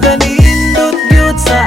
kanindot gyud sa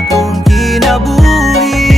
akong kinabuhi.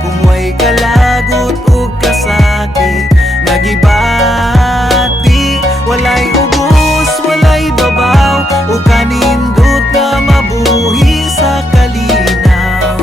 Kung way kalagot o kasakit Nagibati. Walay ubos, walay babaw O kanindot nga mabuhi sa kalinaw.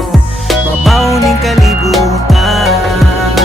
Babaw ning kalibutan.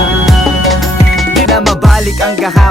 Di na mabalik ang gahan.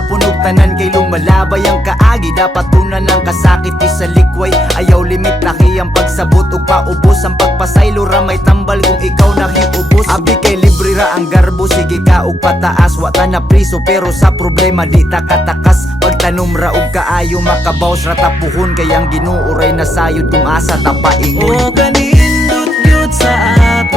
Malabay ang kaagi Dapat tunan ng kasakit di sa likway. Ayaw limit laki ang pagsabot ug paubos. Ang pagpasaylo ra may tambal kung ikaw nakiubos Abi kay libre ra ang garbo Sige ka og pataas. Wa na priso pero sa problema di ta katakas. Pagtanom ra og kaayo makabaws ra tapuhon. Kayang ginuuray na sayod kung asa ta paingon. O gyud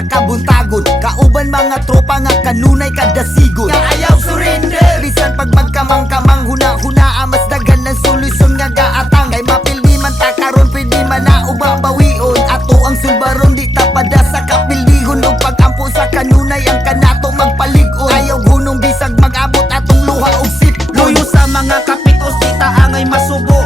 sa kabuntagon. Kauban mga tropa nga kanunay kada sigon. Nga ayaw surrender. Bisan pag magkamang-kamang huna-huna Mas dagan ng solusyon nga gaatang. Kay mapildi man ta karon pwede man na ubabawion. Ato ang sulbaron di tapada sa kapildihon O pagampo sa kanunay ang kanato magpaligon. Ayaw gunong bisag mag-abot atong luha og sip. Luyo sa mga kapitos di taangay masubo.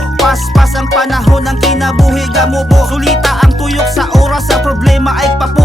Paspas ang panahon ng kinabuhi gamubo. Sulita ang tuyok sa oras sa problema ay papusas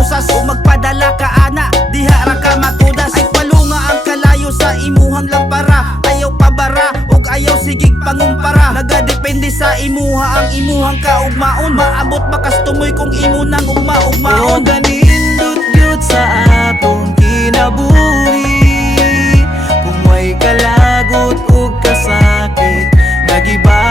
Sa imuha ang imuhang kaugmaon. Maabot bakas tumoy kung imo nang O ugma-ugmaon kanindot gyud sa atong kinabuhi